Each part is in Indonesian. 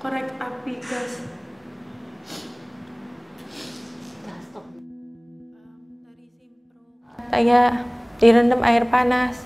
korek api gas. Saya direndam air panas.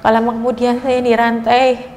Kalau kemudian saya dirantai.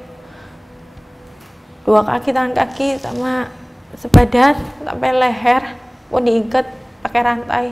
Dua kaki tangan kaki sama sebadan sampai leher pun diikat pakai rantai.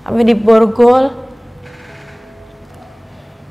Sampai diborgol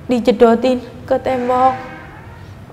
dijedotin ke tembok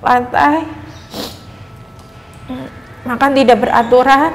lantai makan tidak beraturan.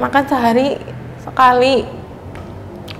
Makan sehari sekali.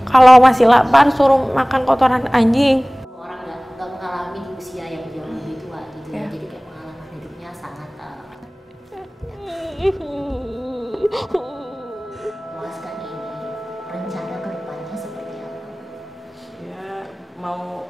Kalau masih lapar suruh makan kotoran anjing. Orang nggak nggak mengalami di usia yang jauh lebih tua gitu ya, Ya. jadi kayak pengalaman hidupnya sangat uh, memuaskan ini. Rencana ke depannya seperti apa? Ya mau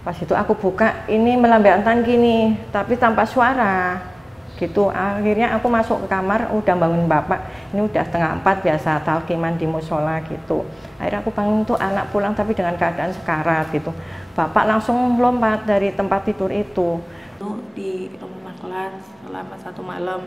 pas itu aku buka ini melambaikan gini tapi tanpa suara gitu. Akhirnya aku masuk ke kamar udah bangun bapak. Ini udah setengah empat biasa talkiman di musola gitu. Akhirnya aku bangun tuh anak pulang tapi dengan keadaan sekarat gitu. Bapak langsung lompat dari tempat tidur itu. Itu di rumah kelas selama satu malam.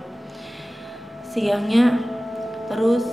Siangnya terus.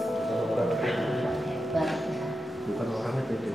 Bukan orangnya beda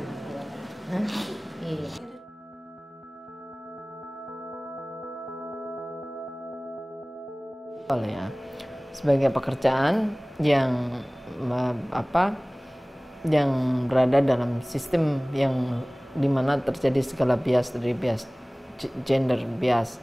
ya. Sebagai pekerjaan yang apa yang berada dalam sistem yang di mana terjadi segala bias dari bias gender bias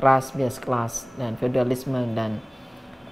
ras bias kelas dan feudalisme dan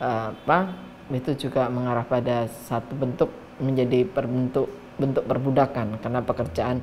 eh, apa itu juga mengarah pada satu bentuk menjadi perbentuk bentuk perbudakan karena pekerjaan.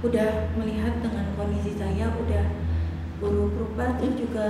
Udah melihat dengan kondisi saya udah berubah terus juga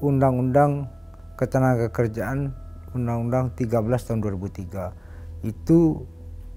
Undang-Undang Ketenagakerjaan Undang-Undang 13 tahun 2003 itu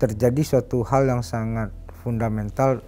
terjadi suatu hal yang sangat fundamental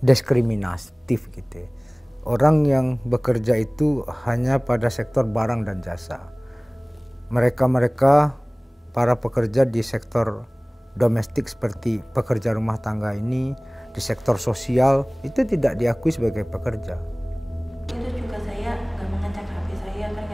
diskriminatif gitu. ya. Orang yang bekerja itu hanya pada sektor barang dan jasa. Mereka-mereka para pekerja di sektor domestik seperti pekerja rumah tangga ini di sektor sosial itu tidak diakui sebagai pekerja.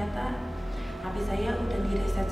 Ternyata saya udah di reset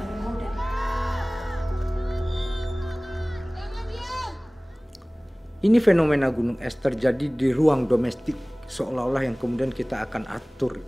Ini fenomena gunung es terjadi di ruang domestik seolah-olah yang kemudian kita akan atur.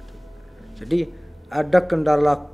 Jadi ada kendala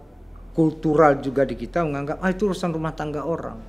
kultural juga di kita menganggap ah itu urusan rumah tangga orang,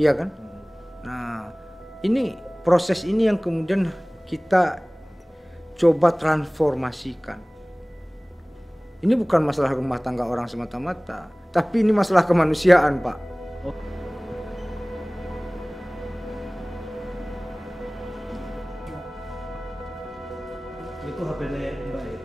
iya kan? Nah ini proses ini yang kemudian kita coba transformasikan. Ini bukan masalah rumah tangga orang semata-mata, tapi ini masalah kemanusiaan, Pak. itu HP-nya Mbak ya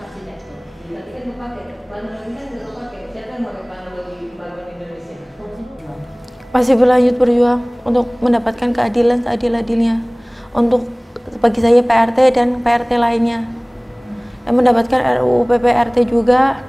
masih netral Tapi kan memakai, teknologi kan juga pakai. Siapa yang pakai teknologi bangun Indonesia? masih berlanjut berjuang untuk mendapatkan keadilan seadil-adilnya untuk bagi saya PRT dan PRT lainnya dan mendapatkan RUU PPRT juga.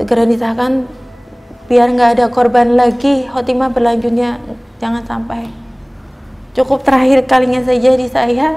Segera disahkan biar nggak ada korban lagi. Khotimah berlanjutnya jangan sampai. Cukup terakhir kalinya saja di saya.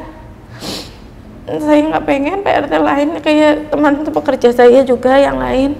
Saya nggak pengen PRT lain kayak teman pekerja saya juga yang lain